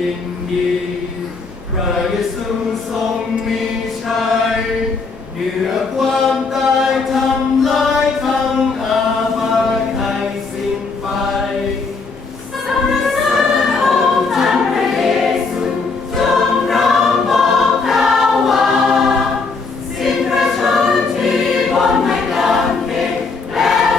ยินดีพระเยซูทรงมีชัยเหนือความตาย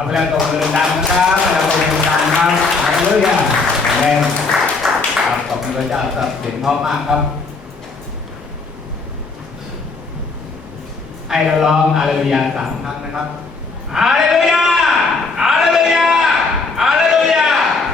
เอาพลังตบมือดังนะครับพลังตบมือดังครับฮาเลลูยาอาเมนครับขอบคุณพระเจ้าครับเสียงเพราะมากครับให้เราร้องฮาเลลูยาสามครั้งนะครับฮาเลลูยาฮาเลลูยาฮาเลลูยา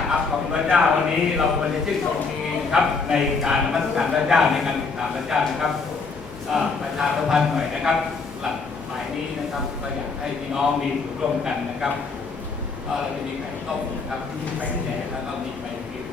ครับขอบคุณพระเจ้าวันนี้เราบรรยายชื่นชมเองครับในการนมัสการพระเจ้าในการติดตามพระเจ้านะครับก็ประชาสัมพันธ์หน่อยนะครับหลักหมาย นี้นะครับก็อยากให้พี่น้องมีส่วนร่วมกันนะครับก็เราจะมีไก่ต้มนะครับที่ไปแจกแล้วก็มีไปกิน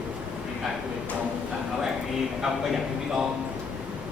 มีการคุยตรงต่างระแวกนี้นะครับ ก็อยากให้พี่น้อง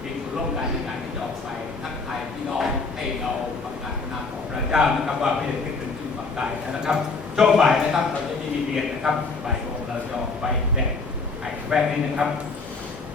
มีส่วนร่วมกันในการที่จะออกไปทักทายพี่น้องให้เราประกาศนามของพระเจ้านะครับ ว่าพระเยซูคริสต์เป็นจุดปักใจนะครับช่วงบ่ายนะครับ เราจะมีเรียนนะครับบ่ายโมงเราจะออกไปแจกไข่แวกนี้นะครับ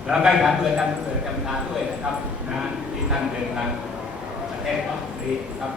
แล้วก็การเปิดการเปิดการทานด้วยนะครับนะที่ท่านเดินทาง ทศออสเตรเลียครับ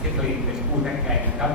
ที่ตัวเองเป็นผู้แทนแก่นะครับ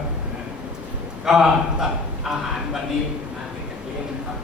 ก็สำหรับอาหารวันนี้นะที่จะเลี้ยงนะครับ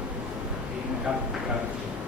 เลี้ยงนะครับก็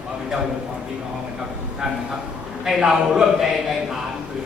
ขอพระเจ้าอวยพรพี่น้องนะครับทุกท่านนะครับ ให้เราร่วมใจในฐานคือ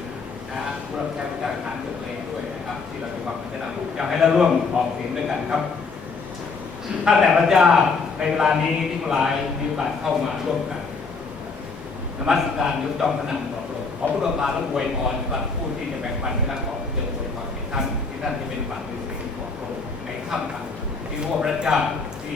นะร่วมใจในฐานตัวเองด้วยนะครับ ที่เราจะวางพัฒนาลูกอยากให้เราร่วมออกเสียงด้วยกันครับถ้าแต่พระเจ้าในเวลานี้ที่หลายมีโอกาสเข้ามาร่วมกันนมัสการยกจองพระนาม ของพระองค์ขอพระองค์มาและอวยพรปรับผู้ที่จะแบ่งปันให้รักของเจ้าอวยพรให้ท่านที่ท่านจะเป็นปัจจุบันของพระองในถ้ำกลางที่รู้ว่าพระเจ้าที่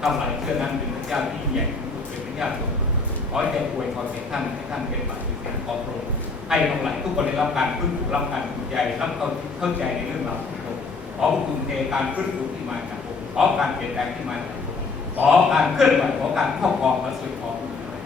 ทำหลายเชื่อนั้นเป็นพระเจ้าที่ใหญ่ที่สุดเป็นพระเจ้าทรงขอให้เจ้อวยพรให้ท่านให้ท่านเป็นปัจจุบันของพระองให้ทั้งหลายทุกคนได้รับการฟื้นฟูรับการเข้าใจรับเข้าใจในเรื่องราวของพรงขอพระคุณเทการฟื้นฟูที่มาจากพระองค์ขอการเปลี่ยนแปลงที่มาจากพระองค์ขอการเคลื่อนไหวขอการครอบครองและสุดของ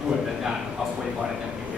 ด้วยอาจารย์ขออวยพรอาจารย์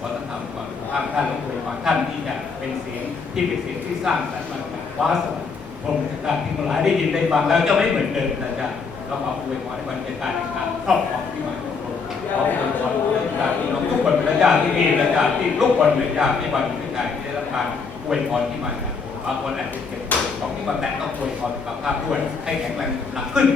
ขอท่านทำก่อนท่านท่านและอวยพรท่านที่จะเป็นเสียงที่เป็นเสียงที่สร้างสรรค์มาจากฟ้าสวรรค์ผมจะกรที่ทั้งหลายได้ยินได้ฟังแล้วจะไม่เหมือนเดิมอาจารย์เราขออวยพรในวันเป็นการแห่งการครอบครองที่มาของเราขออวยพรพี่น้องทุกคนเป็นอาจารย์ที่นี่อาจารย์ที่ทุกคนเป็นอาจารย์ที่วันเป็นการที่ได้รับการอวยพรที่มาจากบางคนอาจจะเจ็บของที่มาแตะต้องอวยพรสุขภาพด้วยให้แข็งแรงหนักขึ้น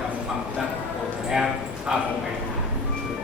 จากความดันโอ้แล้วข้าพงไปก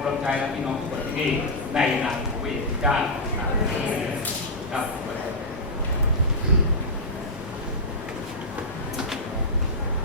ำลังใจและพี่น้องทุกคนที่นี่ในนามของพระเยซูเจ้าครับ